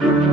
you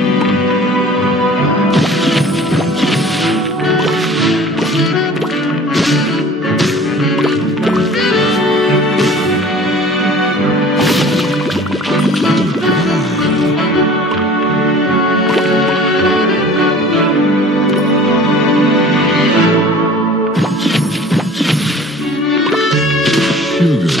Cougar.